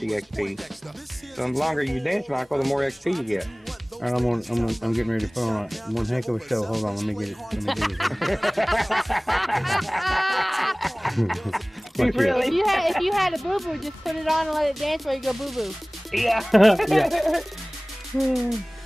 60 XP. So the longer you dance, Michael, the more XP you get. All right, I'm on. I'm, on, I'm getting ready to put uh, on one heck of a show. Hold on, let me get it. Let me get it. Watch Really? If you had if you had a boo boo, just put it on and let it dance while you go boo boo. Yeah. yeah.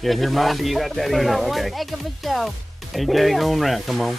Yeah, here mine. You got that Put email, on one okay. heck of a show. Hey, daggone right. Come on.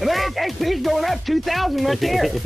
And then XP's going up 2,000 right there.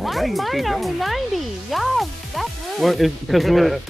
Mine, mine only 90. Y'all, that's rude. well, because we're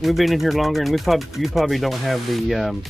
we've been in here longer, and we probably you probably don't have the um,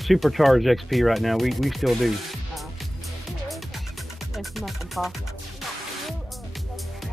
supercharged XP right now. We we still do. It's nothing possible.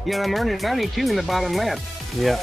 Yeah, I'm earning 92 in the bottom left. Yeah.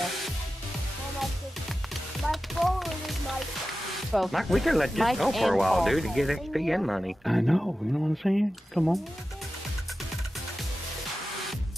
My phone is my Mike, we could let this Mike go for a while, dude, to get XP and money. I know. You know what I'm saying? Come on.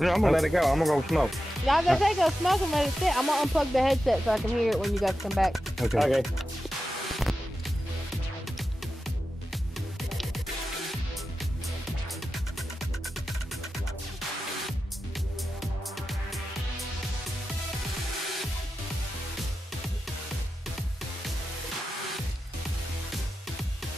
No, I'm gonna let it go. I'm gonna go smoke. Y'all go take a smoke and let it sit. I'm gonna unplug the headset so I can hear it when you guys come back. Okay. Okay.